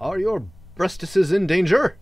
Are your breastises in danger?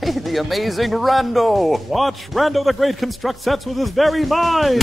Hey, the amazing Rando! Watch Rando the Great construct sets with his very mind!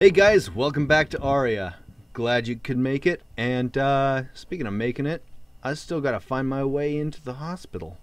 Hey guys, welcome back to Araya. Glad you could make it. And uh, speaking of making it, I still gotta find my way into the hospital.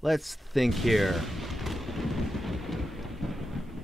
Let's think here.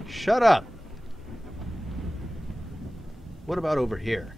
Shut up! What about over here?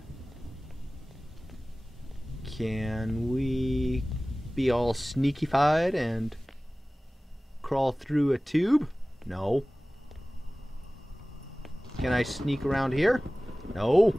Can we be all sneaky-fied and crawl through a tube? No. Can I sneak around here? No.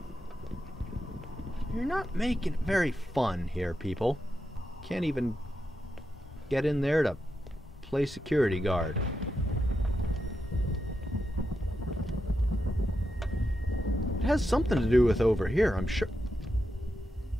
You're not making it very fun here, people. Can't even get in there to play security guard. Has something to do with over here, I'm sure.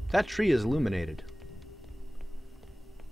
That tree is illuminated.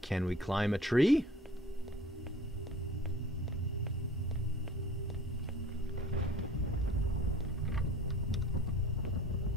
Can we climb a tree?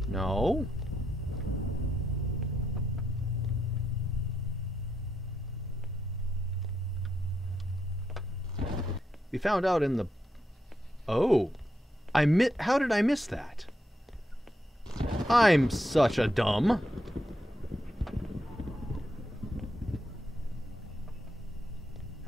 No. We found out in the... Oh. I mi How did I miss that? I'm such a dumb.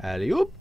Alley-oop.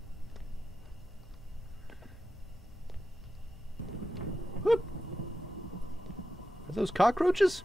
Whoop. Are those cockroaches?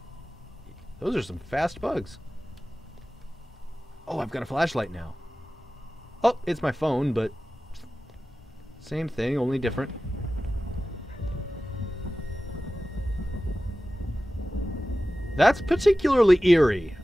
Those are some fast bugs. Oh, I've got a flashlight now. Oh, it's my phone, but same thing, only different. That's particularly eerie.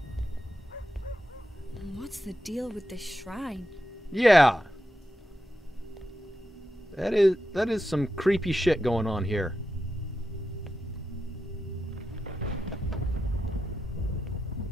What's the deal with this shrine? Yeah. That is that is some creepy shit going on here.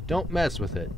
Don't mess with it.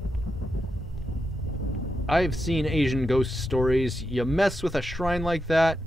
I've seen Asian ghost stories. You mess with a shrine like that,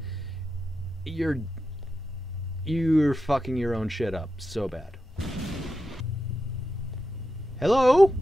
you're you're fucking your own shit up so bad. Hello?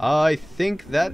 I think that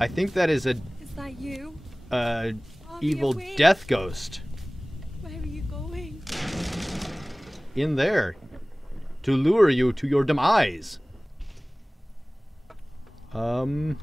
I think that is a Is that you? uh, evil death ghost Where are you going? in there to lure you to your demise. Um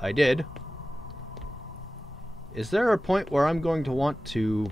I did. Is there a point where I'm going to want to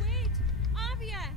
Wait! Araya!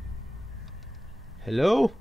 Hello?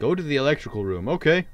Go to the electrical room. Okay.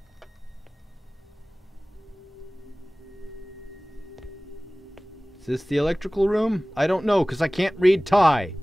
Is this the electrical room? I don't know because I can't read Thai.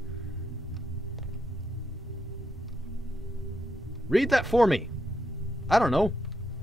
Read that for me. I don't know.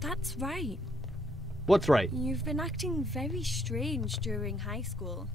That's right. What's right? You've been acting very strange during high school,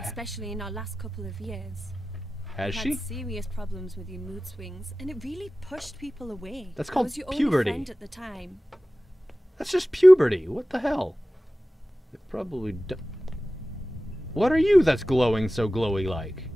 especially in our last couple of years. Has had she? serious problems with your mood swings, and it really pushed people away. That's I called was your puberty. Only friend at the time. That's just puberty. What the hell? It probably. What are you that's glowing so glowy like?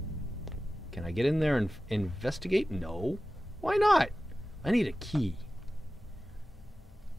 Can I get in there and f- investigate? No. Why not? I need a key.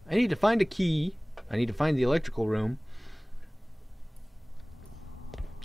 I need to find a key. I need to find the electrical room.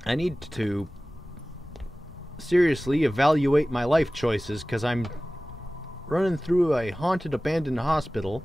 I need to seriously evaluate my life choices because I'm running through a haunted abandoned hospital.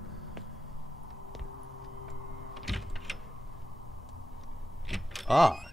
Ah.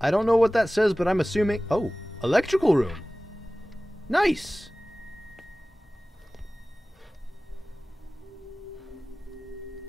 I don't know what that says, but I'm assuming. Oh, electrical room. Nice.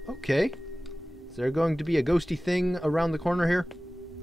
Okay. Is there going to be a ghosty thing around the corner here?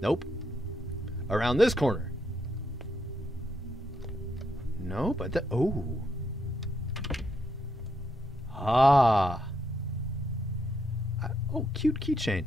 Nope. Around this corner. No, but the. Oh. Ah. I- Oh, cute keychain.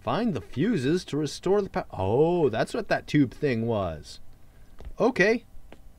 Find the fuses to restore the power. Oh, that's what that tube thing was. Okay,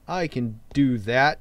I can do that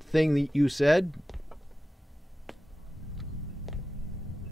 thing that you said.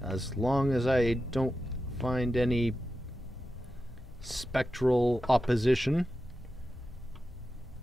As long as I don't find any spectral opposition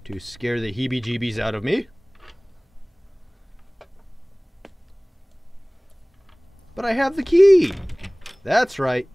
to scare the heebie jeebies out of me. But I have the key! That's right.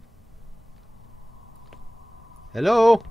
Hello?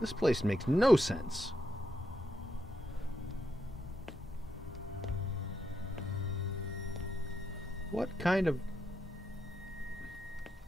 This place makes no sense. Kind of...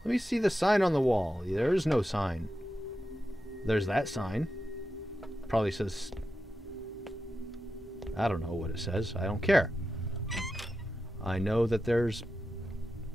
Let me see the sign on the wall. There's no sign. There's that sign. Probably says... I don't know what it says. I don't care. I know that there's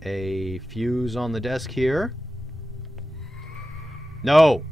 a fuse on the desk here. No!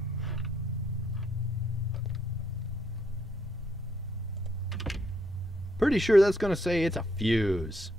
Pretty sure that's going to say it's a fuse.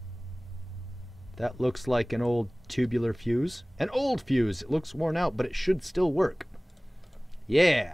That looks like an old tubular fuse. An old fuse. It looks worn out, but it should still work. Yeah.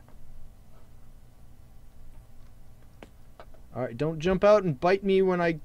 Alright, don't jump out and bite me when I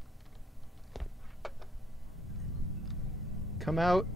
come out.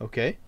Okay.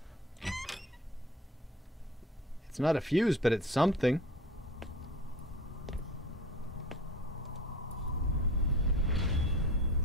It's not a fuse, but it's something.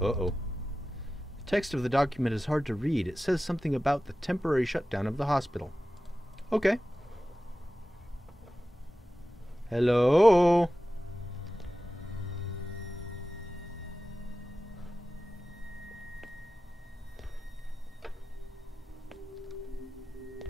Uh-oh. The text of the document is hard to read. It says something about the temporary shutdown of the hospital. Okay. Hello?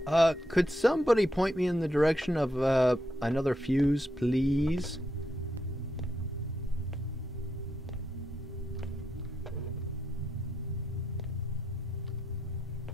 Uh, could somebody point me in the direction of uh, another fuse, please?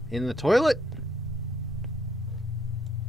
In the toilet?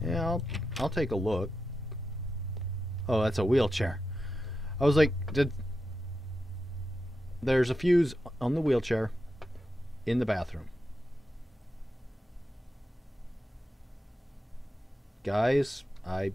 Yeah, I'll, I'll take a look. Oh, that's a wheelchair. I was like, did... There's a fuse on the wheelchair in the bathroom. Guys, I...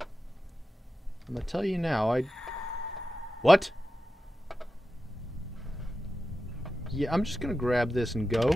I'm gonna tell you now, I... What? Yeah, I'm just gonna grab this and go.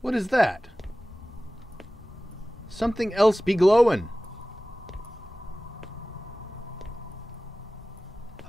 What is that? Something else be glowing.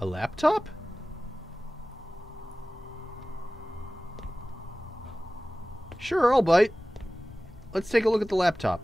Laptop? Sure, I'll bite. Let's take a look at the laptop.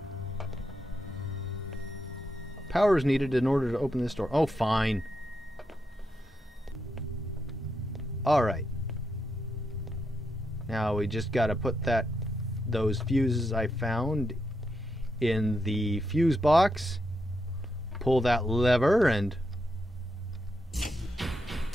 Power is needed in order to open this door. Oh, fine. Alright. Now we just gotta put that those fuses I found in the fuse box. Pull that lever and...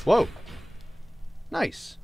Whoa! Nice.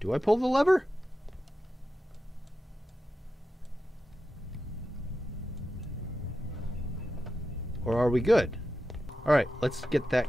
Do I pull the lever? Or are we good? Alright, let's get that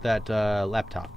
that uh, laptop.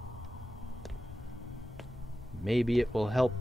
Maybe it will help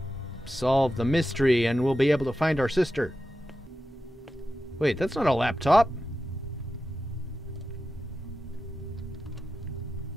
solve the mystery and we'll be able to find our sister. Wait, that's not a laptop.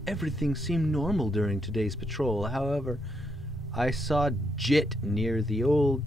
Everything seemed normal during today's patrol. However, I saw Jit near the old...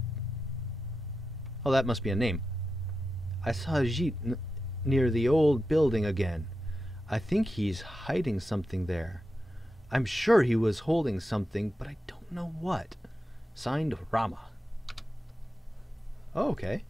Oh, that must be a name. I saw Jit near the old building again. I think he's hiding something there. I'm sure he was holding something, but I don't know what. Signed Rama. Oh, okay.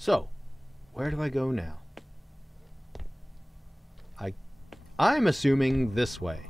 So, where do I go now? I I'm assuming this way.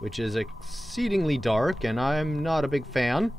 Which is exceedingly dark and I'm not a big fan.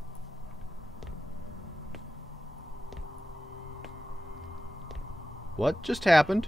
What just happened?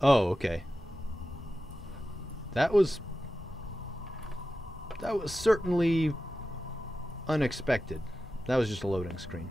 Oh, okay. That was... That was certainly unexpected. That was just a loading screen.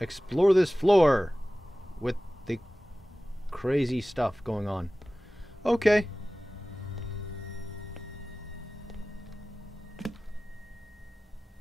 Explore this floor with the crazy stuff going on. Okay.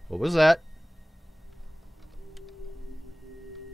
What was that?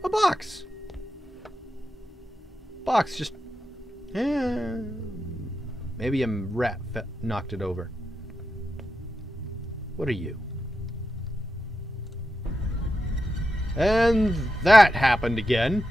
A box. Box just. Eh, maybe a rat knocked it over. What are you? And that happened again.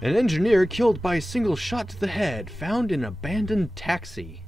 An engineer killed by a single shot to the head, found in abandoned taxi.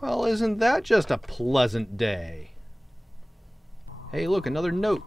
Well, isn't that just a pleasant day? Hey, look, another note.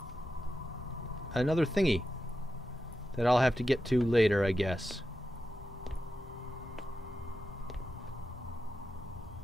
Another thingy. That I'll have to get to later, I guess.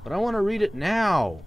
But I want to read it now.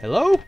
Hello?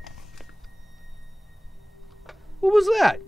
What was that?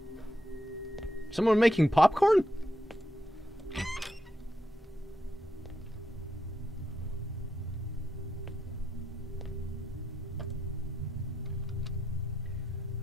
Someone making popcorn?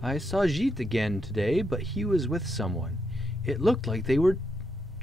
I saw Jeet again today, but he was with someone. It looked like they were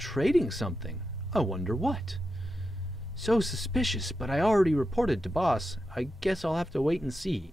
trading something. I wonder what. So suspicious, but I already reported to boss. I guess I'll have to wait and see.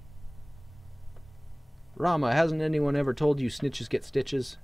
Rama, hasn't anyone ever told you snitches get stitches?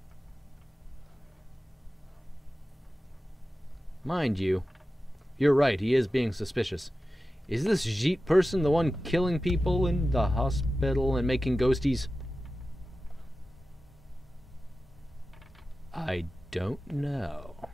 Mind you, you're right, he is being suspicious. Is this Jeet person the one killing people in the hospital and making ghosties? I don't know.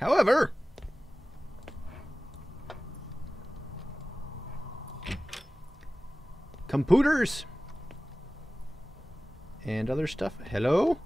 However, computers and other stuff. Hello?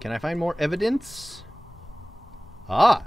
Can I find more evidence? Ah.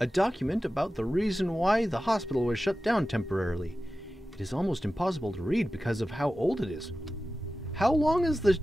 A document about the reason why the hospital was shut down temporarily. It is almost impossible to read because of how old it is. How long has the,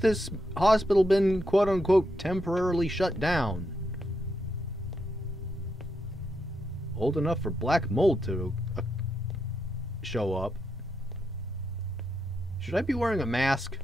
this hospital been quote unquote temporarily shut down? Old enough for black mold to uh, show up. Should I be wearing a mask?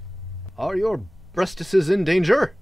Are your breastises in danger?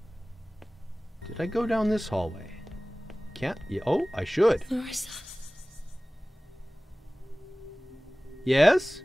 Did I go down this hallway? Can't. Yeah, oh, I should. Yes?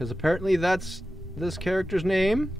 Because apparently that's this character's name.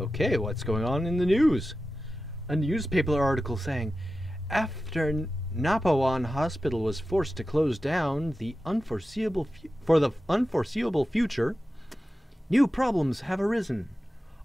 Okay, what's going on in the news? A newspaper article saying after Napawan Hospital was forced to close down the unforeseeable for the unforeseeable future, new problems have arisen.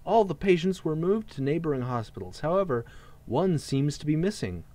All the patients were moved to neighboring hospitals. However, one seems to be missing.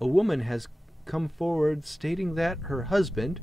A woman has come forward stating that her husband,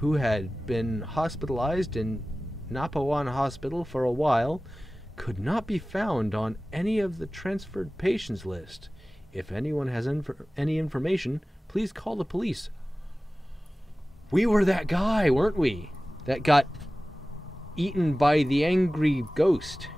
who had been hospitalized in Napawan Hospital for a while, could not be found on any of the transferred patients list. If anyone has inf- any information, please call the police. We were that guy, weren't we? That got eaten by the angry ghost.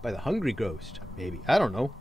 By the hungry ghost, maybe. I don't know.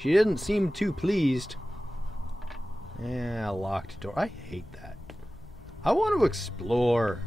She didn't seem too pleased. Yeah, locked door. I hate that. I want to explore.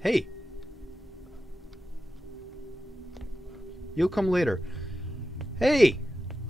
Hey. You'll come later. Hey,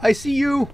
I see you.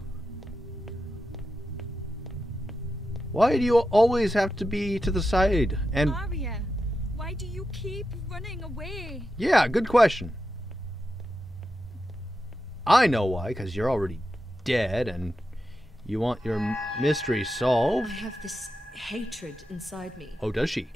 Why do you always have to be to the side? And Maria, why do you keep running away? yeah, good question. I know why, because you're already dead and you want your mystery solved. I have this hatred inside me. Oh, does she?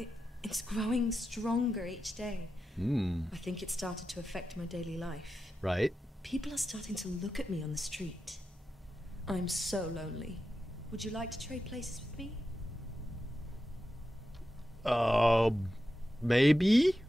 It's growing stronger each day. Hmm. I think it started to affect my daily life. Right. People are starting to look at me on the street. I'm so lonely. Would you like to trade places with me? Uh, maybe?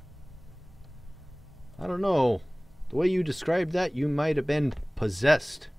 I don't know. The way you described that, you might have been possessed.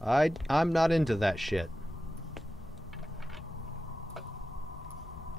I, I'm not into that shit.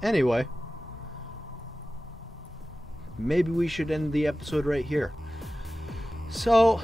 Anyway. Maybe we should end the episode right here. So,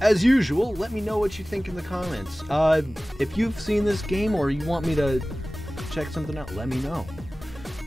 as usual, let me know what you think in the comments. Uh, if you've seen this game or you want me to check something out, let me know.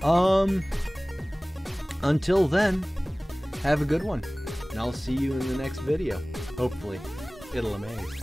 Um, until then, have a good one, and I'll see you in the next video. Hopefully, it'll amaze.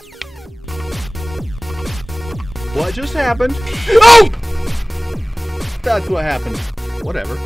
What just happened? Oh! That's what happened. Whatever.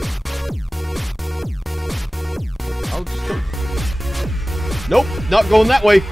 Nope, not going that way.